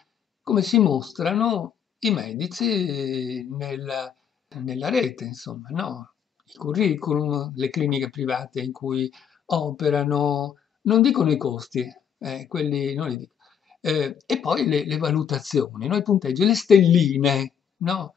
come si, mostrano i medici nella, nella rete, insomma, no? I curriculum, le cliniche private in cui operano, non dicono i costi, eh, quelli non li dico. Eh, e poi le, le, valutazioni, no? i punteggi, le stelline, no?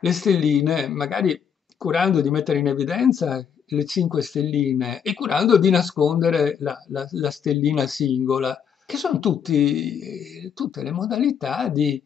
Le stelline, magari curando di mettere in evidenza le cinque stelline e curando di nascondere la, la, la stellina singola, che sono tutti, tutte le modalità di,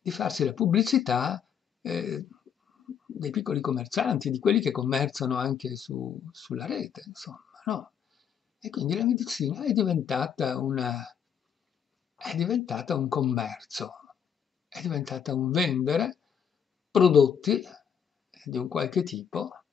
di, farsi la pubblicità eh, dei piccoli commercianti, di quelli che commerciano anche su, sulla rete, insomma, no? E quindi la medicina è diventata, una, è diventata un commercio, è diventata un vendere prodotti di un qualche tipo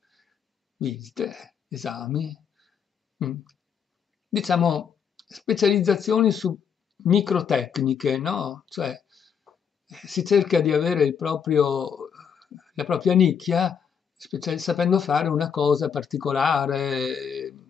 visite, esami, mm. diciamo specializzazioni su microtecniche, no? Cioè eh, si cerca di avere proprio, la propria nicchia sapendo fare una cosa particolare,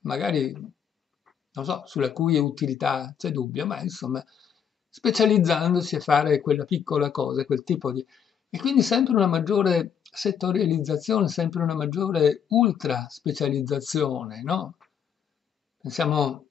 magari, non so, sulla cui utilità c'è dubbio, ma insomma, specializzandosi a fare quella piccola cosa, quel tipo di... E quindi sempre una maggiore settorializzazione, sempre una maggiore ultra specializzazione, no? Pensiamo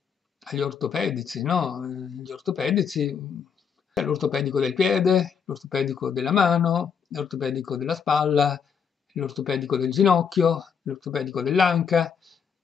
agli ortopedici, no? Gli ortopedici, l'ortopedico del piede, l'ortopedico della mano, l'ortopedico della spalla, l'ortopedico del ginocchio, l'ortopedico dell'anca.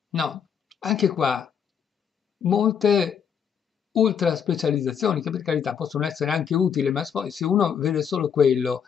No, anche qua molte ultra specializzazioni che per carità possono essere anche utili, ma poi se uno vede solo quello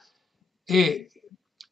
e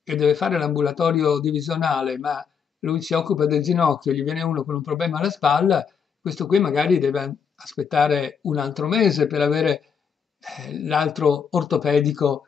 che deve fare l'ambulatorio divisionale, ma lui si occupa del ginocchio, gli viene uno con un problema alla spalla, questo qui magari deve aspettare un altro mese per avere eh, l'altro ortopedico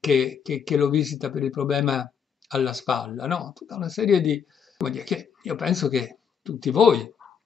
che, che, che, lo visita per il problema alla spalla, no? Tutta una serie di... Dire, che io penso che tutti voi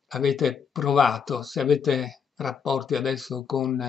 avete provato, se avete rapporti adesso con,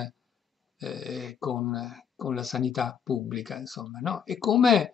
eh, con, con la sanità pubblica, insomma, no? E come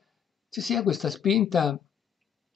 ci sia questa spinta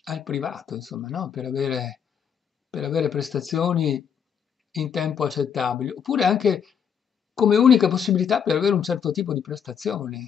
al privato, insomma, no? per, avere, per avere prestazioni in tempo accettabile, oppure anche come unica possibilità per avere un certo tipo di prestazioni.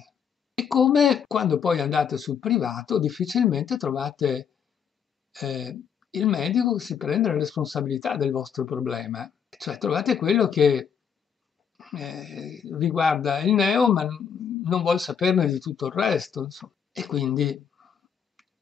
E come quando poi andate sul privato difficilmente trovate eh, il medico si prende la responsabilità del vostro problema, cioè trovate quello che eh, riguarda il neo ma non vuole saperne di tutto il resto. Insomma e quindi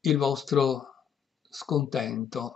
il vostro scontento.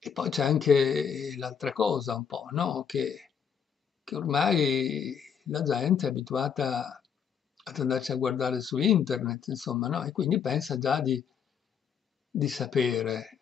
E poi c'è anche l'altra cosa un po', no? Che, che ormai la gente è abituata ad andarci a guardare su internet, insomma, no? E quindi pensa già di, di sapere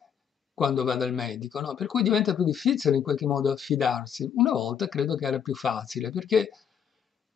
quando va dal medico, no? Per cui diventa più difficile in qualche modo affidarsi. Una volta credo che era più facile, perché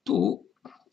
tu,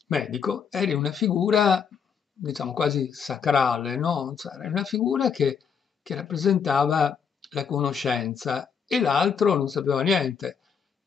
medico, eri una figura diciamo quasi sacrale, no? Cioè, era una figura che, che rappresentava la conoscenza e l'altro non sapeva niente.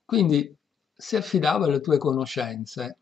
quindi si affidava alle tue conoscenze.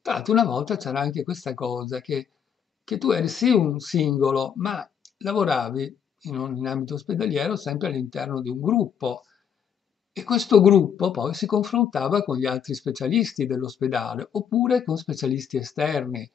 Tra l'altro una volta c'era anche questa cosa che, che tu eri sì un singolo, ma lavoravi in, un, in ambito ospedaliero sempre all'interno di un gruppo e questo gruppo poi si confrontava con gli altri specialisti dell'ospedale oppure con specialisti esterni,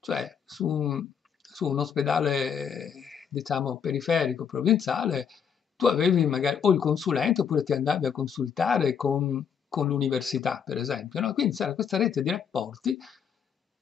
cioè su un, su un ospedale diciamo periferico, provinciale, tu avevi magari o il consulente oppure ti andavi a consultare con, con l'università, per esempio. No? Quindi c'era questa rete di rapporti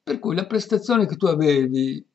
per cui la prestazione che tu avevi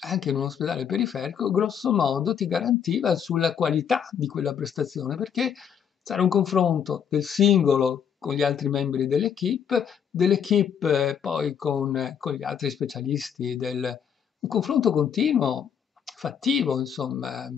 anche in un ospedale periferico, grosso modo ti garantiva sulla qualità di quella prestazione, perché c'era un confronto del singolo con gli altri membri dell'equipe, dell'equipe poi con, con, gli altri specialisti, del, un confronto continuo, fattivo, insomma,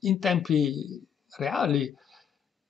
in tempi reali,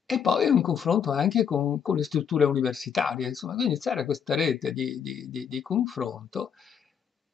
e poi un confronto anche con, con le strutture universitarie, insomma, quindi c'era questa rete di, di, di, di confronto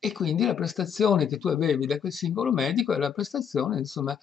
e quindi la prestazione che tu avevi da quel singolo medico era la prestazione, insomma,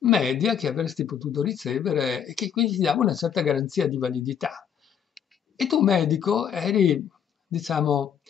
media che avresti potuto ricevere e che quindi ti dava una certa garanzia di validità. E tu medico eri, diciamo,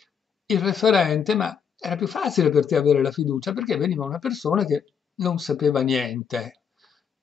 il referente, ma era più facile per te avere la fiducia perché veniva una persona che non sapeva niente.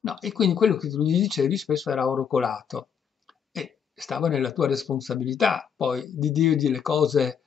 No, e quindi quello che tu gli dicevi spesso era oro colato e stava nella tua responsabilità poi di dirgli le cose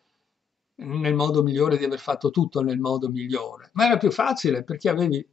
nel modo migliore, di aver fatto tutto nel modo migliore, ma era più facile perché avevi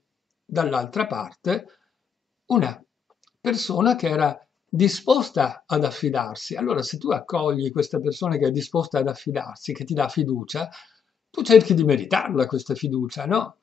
dall'altra parte una persona che era disposta ad affidarsi. Allora, se tu accogli questa persona che è disposta ad affidarsi, che ti dà fiducia, tu cerchi di meritarla questa fiducia, no?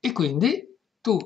E quindi tu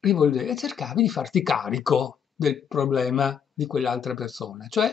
rivolgevi e cercavi di farti carico del problema di quell'altra persona, cioè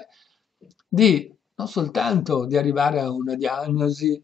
di non soltanto di arrivare a una diagnosi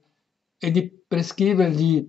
e di prescrivergli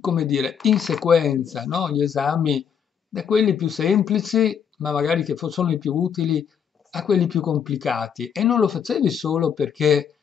come dire, in sequenza, no? gli esami da quelli più semplici, ma magari che sono i più utili, a quelli più complicati. E non lo facevi solo perché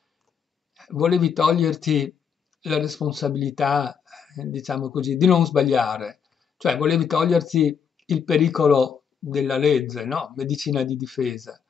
volevi toglierti la responsabilità, diciamo così, di non sbagliare, cioè volevi toglierti il pericolo della legge, no? Medicina di difesa,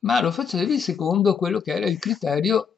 ma lo facevi secondo quello che era il criterio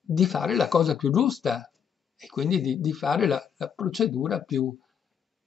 di fare la cosa più giusta, e quindi di, di fare la, la procedura più,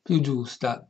più giusta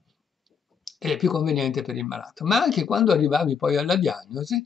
e più conveniente per il malato. Ma anche quando arrivavi poi alla diagnosi,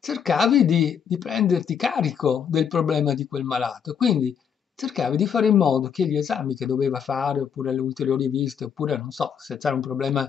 cercavi di, di, prenderti carico del problema di quel malato, quindi cercavi di fare in modo che gli esami che doveva fare, oppure le ulteriori visite, oppure non so, se c'era un problema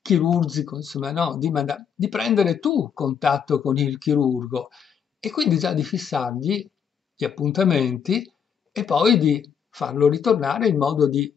chirurgico, insomma, no, di, manda- di prendere tu contatto con il chirurgo e quindi già di fissargli gli appuntamenti e poi di farlo ritornare in modo di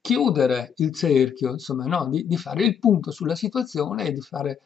chiudere il cerchio, insomma, no? di, di fare il punto sulla situazione e di fare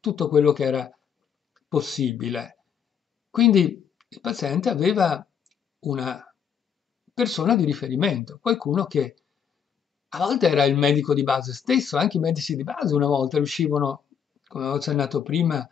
tutto quello che era possibile. Quindi il paziente aveva una persona di riferimento, qualcuno che a volte era il medico di base stesso, anche i medici di base una volta riuscivano, come ho accennato prima,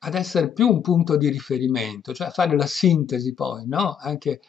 ad essere più un punto di riferimento, cioè a fare la sintesi poi, no? Anche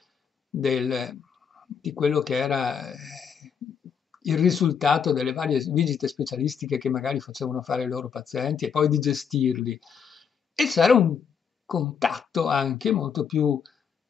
del, di quello che era eh, il risultato delle varie visite specialistiche che magari facevano fare ai loro pazienti e poi di gestirli. E c'era un contatto anche molto più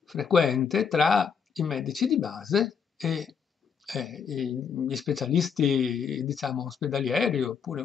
frequente tra i medici di base e eh, gli specialisti, diciamo, ospedalieri oppure.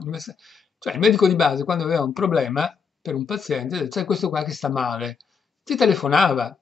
Cioè il medico di base quando aveva un problema per un paziente, c'è questo qua che sta male, ti telefonava,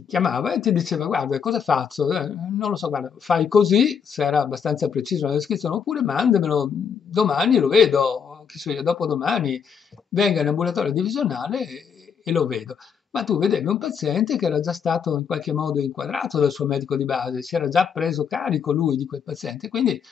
ti chiamava e ti diceva guarda cosa faccio? Eh, non lo so, guarda, fai così, se era abbastanza preciso nella descrizione, oppure mandamelo domani, lo vedo, che so io, dopodomani venga in ambulatorio divisionale e, e lo vedo. Ma tu vedevi un paziente che era già stato in qualche modo inquadrato dal suo medico di base, si era già preso carico lui di quel paziente, quindi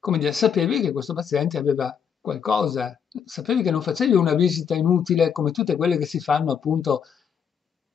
come dire, sapevi che questo paziente aveva qualcosa, sapevi che non facevi una visita inutile come tutte quelle che si fanno appunto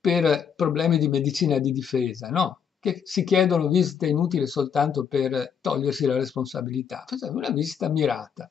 per problemi di medicina di difesa, no? che si chiedono visite inutili soltanto per togliersi la responsabilità. Faceva una visita mirata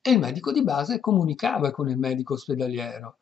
e il medico di base comunicava con il medico ospedaliero.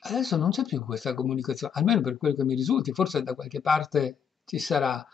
Adesso non c'è più questa comunicazione, almeno per quello che mi risulti, forse da qualche parte ci sarà,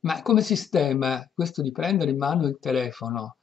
ma come sistema questo di prendere in mano il telefono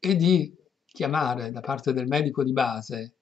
e di chiamare da parte del medico di base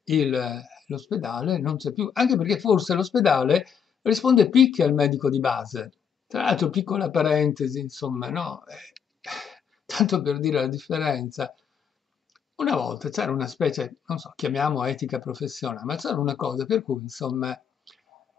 l'ospedale non c'è più, anche perché forse l'ospedale risponde picchi al medico di base. Tra l'altro, piccola parentesi, insomma, no? Eh, tanto per dire la differenza. Una volta c'era una specie, non so, chiamiamo etica professionale, ma c'era una cosa per cui, insomma,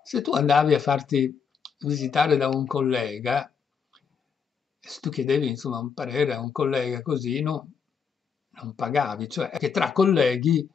se tu andavi a farti visitare da un collega, se tu chiedevi, insomma, un parere a un collega così, no, non pagavi, cioè che tra colleghi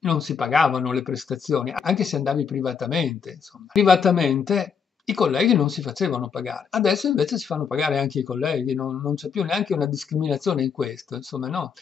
non si pagavano le prestazioni, anche se andavi privatamente. Insomma. Privatamente i colleghi non si facevano pagare, adesso invece si fanno pagare anche i colleghi, non, non c'è più neanche una discriminazione in questo, insomma no,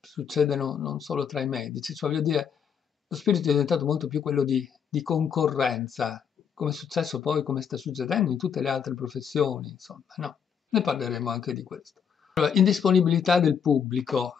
succede no, non solo tra i medici, cioè voglio dire, lo spirito è diventato molto più quello di, di concorrenza, come è successo poi, come sta succedendo in tutte le altre professioni, insomma, no, ne parleremo anche di questo. Allora, indisponibilità del pubblico,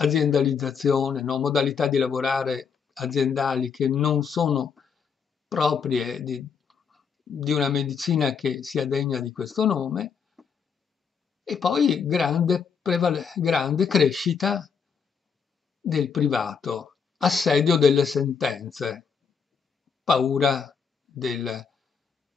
aziendalizzazione, no? modalità di lavorare aziendali che non sono proprie di, di una medicina che sia degna di questo nome, e poi grande, grande crescita del privato, assedio delle sentenze, paura del,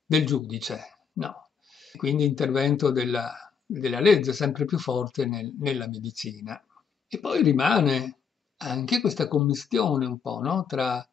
del giudice, no. Quindi intervento della, della legge sempre più forte nel, nella medicina. E poi rimane anche questa commistione un po' no? tra,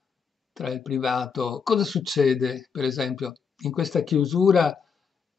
tra, il privato. Cosa succede, per esempio, in questa chiusura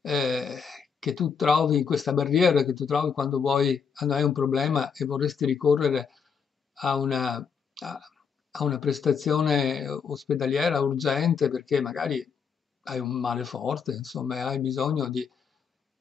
eh, che tu trovi, in questa barriera che tu trovi quando vuoi, quando hai un problema e vorresti ricorrere a una, a, a una prestazione ospedaliera urgente perché magari hai un male forte, insomma, hai bisogno di,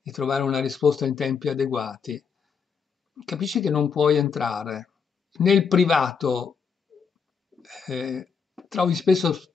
di trovare una risposta in tempi adeguati capisci che non puoi entrare. Nel privato eh, trovi spesso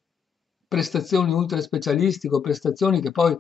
prestazioni ultra specialistiche o prestazioni che poi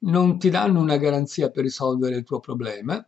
non ti danno una garanzia per risolvere il tuo problema.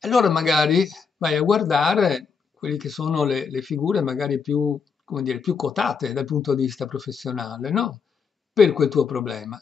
Allora magari vai a guardare quelle che sono le, le figure magari più, dire, più quotate dal punto di vista professionale, no? Per quel tuo problema.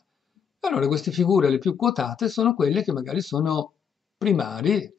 Allora queste figure le più quotate sono quelle che magari sono primari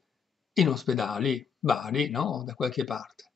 in ospedali vari, no? da qualche parte.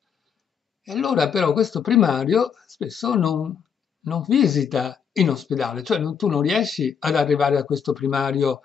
E allora però questo primario spesso non, non visita in ospedale, cioè non, tu non riesci ad arrivare a questo primario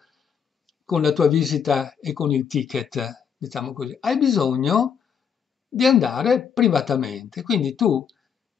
con la tua visita e con il ticket, diciamo così. Hai bisogno di andare privatamente, quindi tu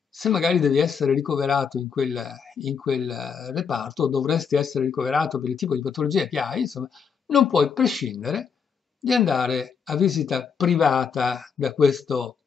se magari devi essere ricoverato in quel, in quel reparto, dovresti essere ricoverato per il tipo di patologia che hai, insomma, non puoi prescindere di andare a visita privata da questo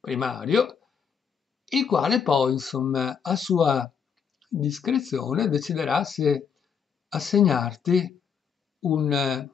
primario, il quale poi, insomma, a sua discrezione deciderà se assegnarti un,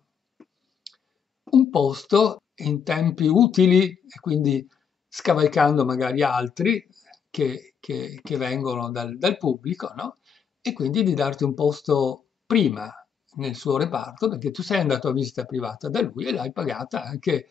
un posto in tempi utili e quindi scavalcando magari altri che, che, che vengono dal, dal pubblico, no? E quindi di darti un posto prima nel suo reparto perché tu sei andato a visita privata da lui e l'hai pagata anche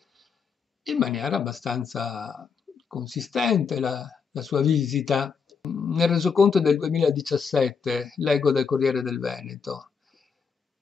in maniera abbastanza consistente la, la sua visita. Nel resoconto del 2017, leggo dal Corriere del Veneto,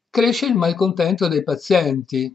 cresce il malcontento dei pazienti,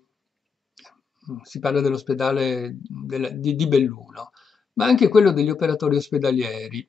si parla dell'ospedale di, di Belluno, ma anche quello degli operatori ospedalieri.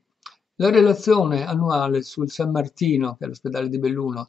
La relazione annuale sul San Martino, che è l'ospedale di Belluno,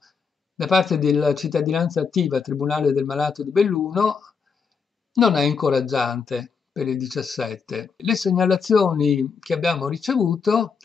da parte della cittadinanza attiva Tribunale del Malato di Belluno non è incoraggiante per il 17. Le segnalazioni che abbiamo ricevuto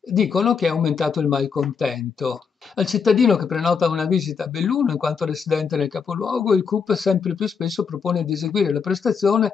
dicono che è aumentato il malcontento. Al cittadino che prenota una visita a Belluno in quanto residente nel capoluogo, il CUP sempre più spesso propone di eseguire la prestazione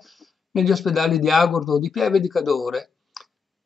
negli ospedali di Agordo, di Pieve e di Cadore.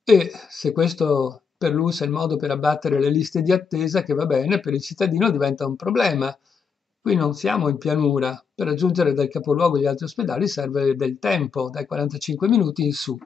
E se questo per l'US è il modo per abbattere le liste di attesa che va bene, per il cittadino diventa un problema. Qui non siamo in pianura, per raggiungere dal capoluogo gli altri ospedali serve del tempo, dai 45 minuti in su.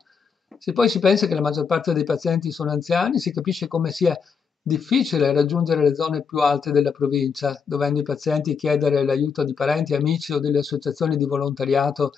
Se poi si pensa che la maggior parte dei pazienti sono anziani, si capisce come sia difficile raggiungere le zone più alte della provincia, dovendo i pazienti chiedere l'aiuto di parenti, amici o delle associazioni di volontariato,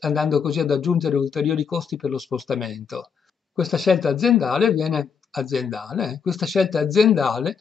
andando così ad aggiungere ulteriori costi per lo spostamento. Questa scelta aziendale viene aziendale, questa scelta aziendale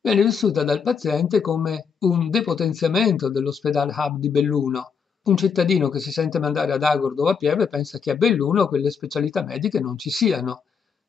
viene vissuta dal paziente come un depotenziamento dell'ospedale hub di Belluno. Un cittadino che si sente mandare ad Agordo o a Pieve pensa che a Belluno quelle specialità mediche non ci siano.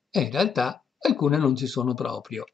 e in realtà alcune non ci sono proprio.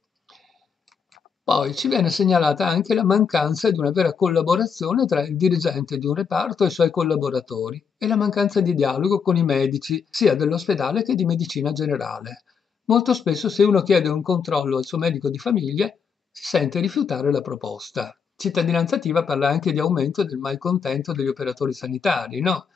Poi ci viene segnalata anche la mancanza di una vera collaborazione tra il dirigente di un reparto e i suoi collaboratori e la mancanza di dialogo con i medici sia dell'ospedale che di medicina generale. Molto spesso se uno chiede un controllo al suo medico di famiglia si sente rifiutare la proposta. Cittadinanza attiva parla anche di aumento del malcontento degli operatori sanitari, no?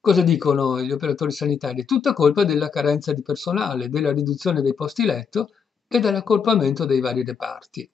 Cosa dicono gli operatori sanitari? Tutta colpa della carenza di personale, della riduzione dei posti letto e dall'accorpamento dei vari reparti.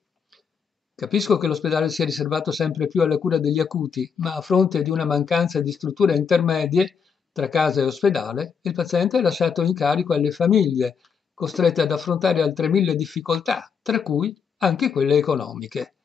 Capisco che l'ospedale sia riservato sempre più alla cura degli acuti, ma a fronte di una mancanza di strutture intermedie tra casa e ospedale, il paziente è lasciato in carico alle famiglie, costrette ad affrontare altre mille difficoltà, tra cui anche quelle economiche.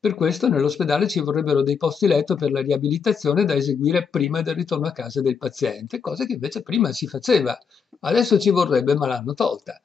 Per questo nell'ospedale ci vorrebbero dei posti letto per la riabilitazione da eseguire prima del ritorno a casa del paziente, cosa che invece prima si faceva. Adesso ci vorrebbe, ma l'hanno tolta.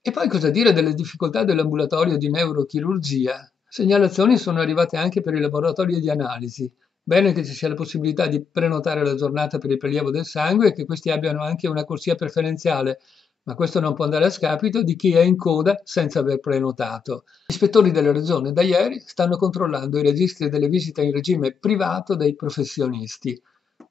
E poi cosa dire delle difficoltà dell'ambulatorio di neurochirurgia? Segnalazioni sono arrivate anche per i laboratori di analisi. Bene che ci sia la possibilità di prenotare la giornata per il prelievo del sangue e che questi abbiano anche una corsia preferenziale, ma questo non può andare a scapito di chi è in coda senza aver prenotato. Gli ispettori della regione da ieri stanno controllando i registri delle visite in regime privato dei professionisti.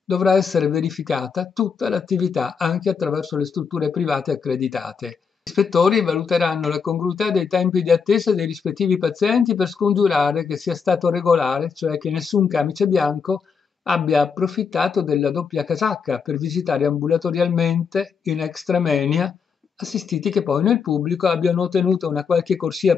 Dovrà essere verificata tutta l'attività anche attraverso le strutture private accreditate. Gli ispettori valuteranno la congruità dei tempi di attesa dei rispettivi pazienti per scongiurare che sia stato regolare, cioè che nessun camice bianco abbia approfittato della doppia casacca per visitare ambulatorialmente in extramenia assistiti che poi nel pubblico abbiano ottenuto una qualche corsia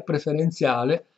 preferenziale,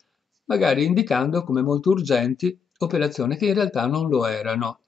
magari indicando come molto urgenti operazioni che in realtà non lo erano.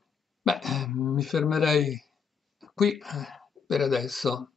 Beh, mi fermerei qui per adesso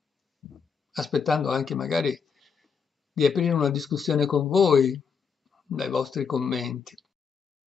aspettando anche magari di aprire una discussione con voi dai vostri commenti.